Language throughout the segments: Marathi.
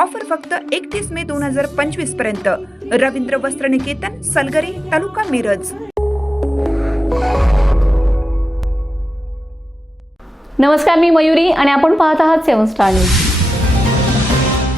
ऑफर फक्त एकतीस मे दोन हजार पंचवीसपर्यंत. रवींद्र वस्त्र निकेतन सलगरे तालुका मिरज. नमस्कार मी मयुरी आणि आपण पाहत आहात सेवन स्टार न्यूज.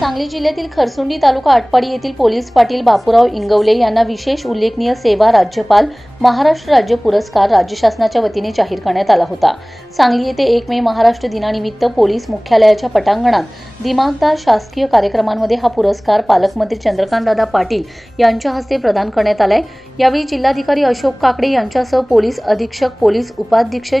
सांगली जिल्ह्यातील खरसुंडी तालुका आटपाडी येथील पोलीस पाटील बापूराव इंगवले यांना विशेष उल्लेखनीय सेवा राज्यपाल महाराष्ट्र राज्य पुरस्कार राज्य शासनाच्या वतीने जाहीर करण्यात आला होता. सांगली येथे एक मे महाराष्ट्र दिनानिमित्त पोलीस मुख्यालयाच्या पटांगणात दिमागदार शासकीय कार्यक्रमांमध्ये हा पुरस्कार पालकमंत्री चंद्रकांतदादा पाटील यांच्या हस्ते प्रदान करण्यात आलाय. यावेळी जिल्हाधिकारी अशोक काकडे यांच्यासह पोलीस अधीक्षक पोलीस उपाधीक्षक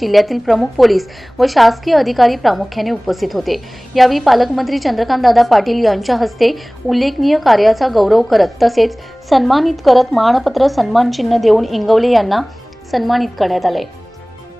जिल्ह्यातील प्रमुख पोलीस व शासकीय अधिकारी प्रामुख्याने उपस्थित होते. यावेळी पालकमंत्री चंद्रकांतदादा पाटील यांच्या हस्ते उल्लेखनीय कार्याचा गौरव करत तसेच सन्मानित करत मानपत्र सन्मान चिन्ह देऊन इंगवले यांना सन्मानित करण्यात आले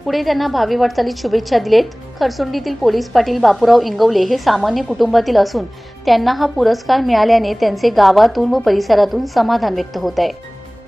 पुढे त्यांना भावी वाटचालीत शुभेच्छा दिलेत. खरसुंडीतील पोलीस पाटील बापूराव इंगवले हे सामान्य कुटुंबातील असून त्यांना हा पुरस्कार मिळाल्याने त्यांचे गावातून व परिसरातून समाधान व्यक्त होत आहे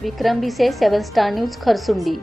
विक्रम बिसे सेवन स्टार न्यूज खरसुंडी.